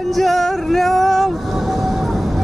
Buongiorno!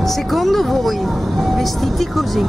Secondo voi, vestiti così,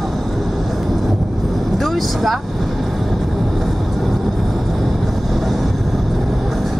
dove si va?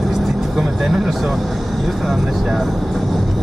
Vestiti come te non lo so, io sto andando a sciare.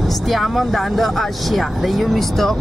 Stiamo andando a sciare, io mi sto...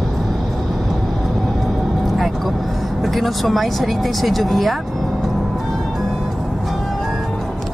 Ecco, perché non sono mai salita in seggiovia.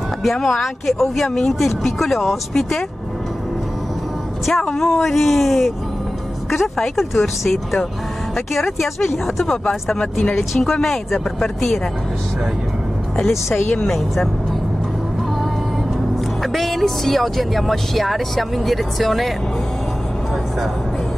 Abbiamo anche ovviamente il piccolo ospite. Ciao amori! Cosa fai col tuo orsetto? A che ora ti ha svegliato papà stamattina? Alle 5 e mezza per partire? Alle 6 e mezza. Bene, sì, oggi andiamo a sciare, siamo in direzione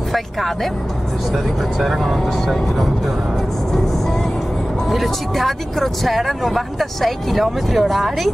Falcade. Velocità di crociera 96 km h Velocità di crociera 96 km orari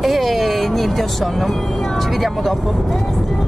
e niente, ho sonno. Ci vediamo dopo.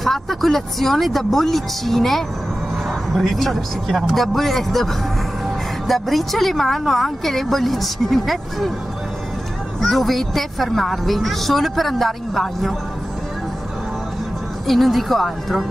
Fatta colazione da bollicine. Briciole si chiama. Da, bo- da, da briciole ma hanno anche le bollicine. Dovete fermarvi solo per andare in bagno. E non dico altro.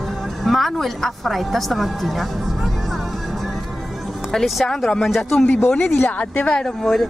Manuel ha fretta stamattina. Alessandro ha mangiato un bibone di latte, vero amore?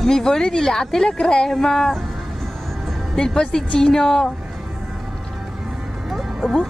Bibone di latte e la crema del pasticcino. Bu-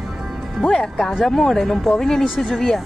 Voi è a casa, amore, non può venire in seggiovia.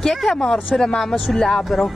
Chi è che ha morso la mamma sul labbro?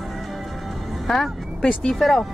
Eh? Pestifero?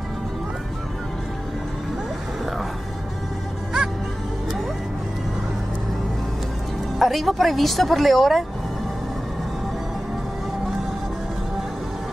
Arrivo previsto per le ore?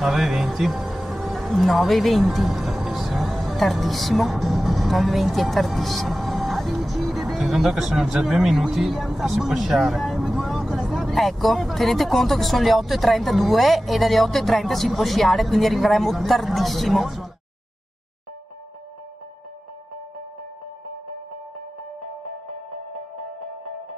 9,20. 9.20. Tantissimo. Tardissimo. 9.20 è tardissimo. Tenendo che sono già due minuti che si può sciare. Ecco, tenete conto che sono le 8.32 e dalle 8.30 si può sciare, quindi arriveremo tardissimo.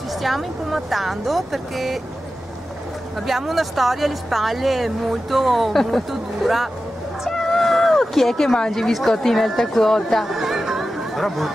Ci stiamo incomatando perché abbiamo una storia alle spalle molto, molto dura. Chi è che mangia i biscotti in alta quota? Però bu-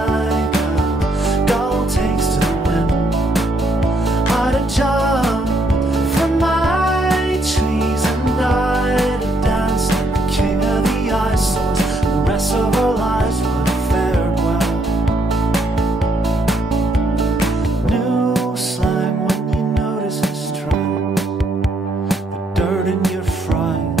in your fries.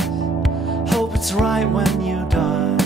Hope it's right when you die,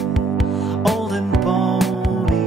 old and bony,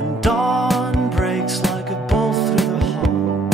and dawn breaks like a bolt through the hall.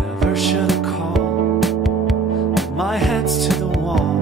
Never should have called. My head's to the wall,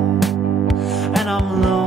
and I'm lonely.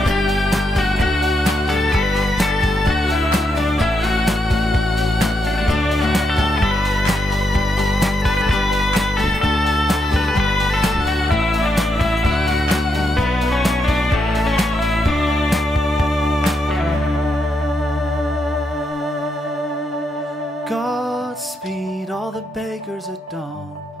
Godspeed all the bakers at dawn.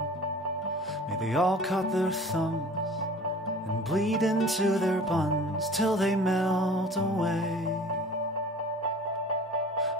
May they all cut their thumbs and bleed into their buns till they melt away.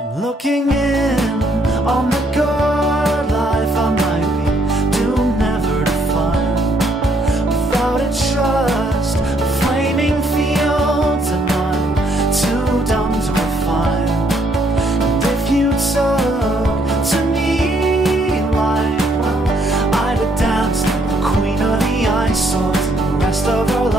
I'm looking in on the good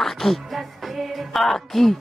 Aki. Aki.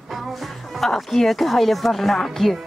Aki è che hai le pernacchie.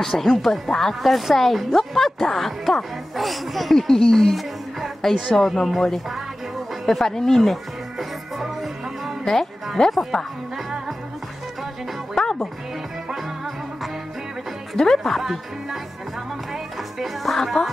Sei un patacca, sei un patacca. Hai sonno, amore. Vuoi fare ninne? Eh? Dov'è papà? Babbo? Dov'è papi? Papa?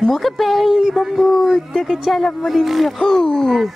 Ma che bei bambutto che c'è l'amore mio! Oh!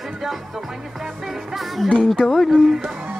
Dentoni! Cosa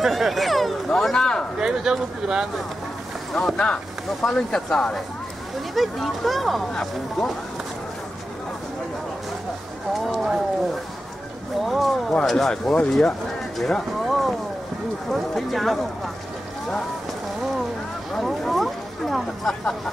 Nonna! Nonna, Che già uno più grande. nonna, non fallo incazzare. Non è vedito? Appunto. Vai, dai, vola via. Gira. Ah,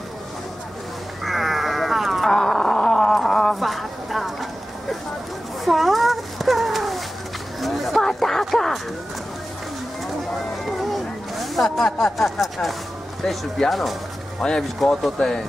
Sei sul piano? Ogni biscotto te.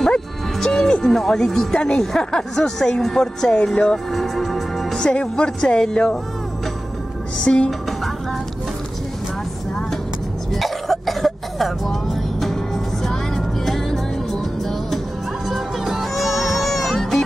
Bacini! No, le dita nel naso, sei un porcello! Sei un porcello! Sì! Vi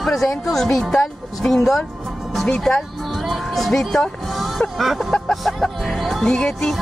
presento Svital, Svindol, Svital, Svitol, Ligeti,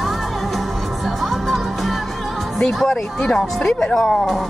dei poretti nostri però.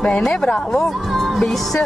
Bene, bravo, bis.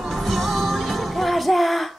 Casa,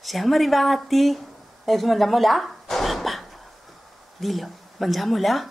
siamo arrivati, adesso mangiamo là, papà, dillo, mangiamo là,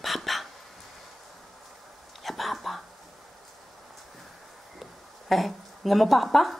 papà, la papà. Eh, andiamo papà?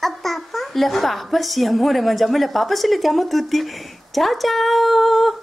A papà? La pappa, sì amore, mangiamo la pappa, salutiamo tutti. Ciao ciao!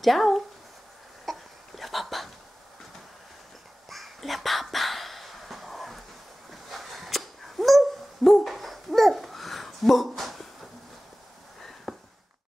Ciao! La pappa. La pappa. Bu! Bu! Bu! Bu!